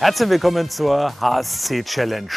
Herzlich willkommen zur HSC Challenge.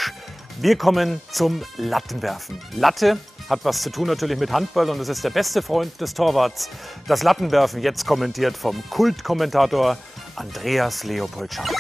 Wir kommen zum Lattenwerfen. Latte hat was zu tun natürlich mit Handball und es ist der beste Freund des Torwarts. Das Lattenwerfen jetzt kommentiert vom Kultkommentator Andreas Leopold Schaff.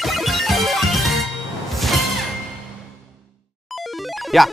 Ja,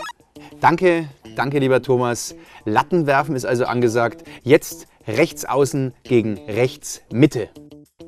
danke, danke lieber Thomas. Lattenwerfen ist also angesagt. Jetzt rechts außen gegen rechts Mitte.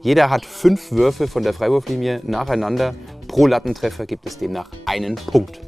Jeder hat fünf Würfe von der Freiwurflinie nacheinander. Pro Lattentreffer gibt es demnach einen Punkt.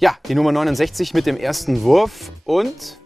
Ja, die Nummer 69 mit dem ersten Wurf und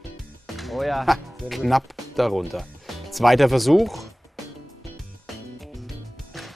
Oh ja. ha, knapp darunter. Zweiter Versuch.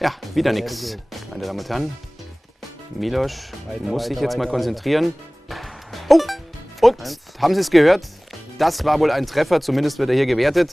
Ja, wieder nichts. Meine Damen und Herren, Milosch Weiter, muss sich weiter, jetzt mal weiter, konzentrieren. Oh, und haben Sie es gehört? Das war wohl ein Treffer, zumindest wird er hier gewertet.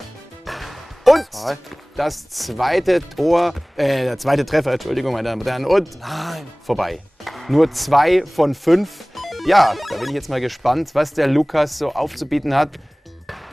Und das zweite Tor, äh, der zweite Treffer, Entschuldigung, meine Damen und Herren, und nein, vorbei. Nur zwei von fünf. Ja, da bin ich jetzt mal gespannt, was der Lukas so aufzubieten hat.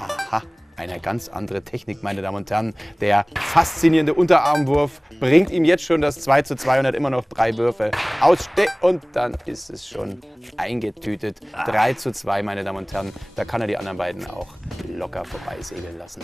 Aha, eine ganz andere Technik, meine Damen und Herren. Der faszinierende Unterarmwurf bringt ihm jetzt schon das 2 zu 2 und hat immer noch drei Würfe. Ausste und dann ist es schon eingetütet. 3 zu 2, meine Damen und Herren. Da kann er die anderen beiden auch locker vorbeisegeln lassen.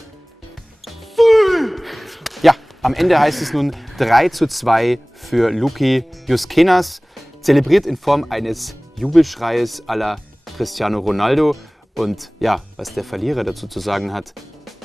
Ja, am Ende heißt es nun 3 zu 2 für Luki Juskenas, zelebriert in Form eines Jubelschreies la Cristiano Ronaldo. Und ja, was der Verlierer dazu zu sagen hat,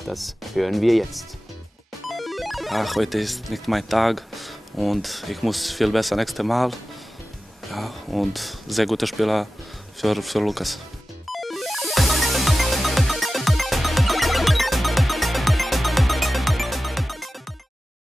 das hören wir jetzt. Ja, heute ist nicht mein Tag und ich muss viel besser nächstes Mal. Ja, und sehr guter Spieler für, für Lukas.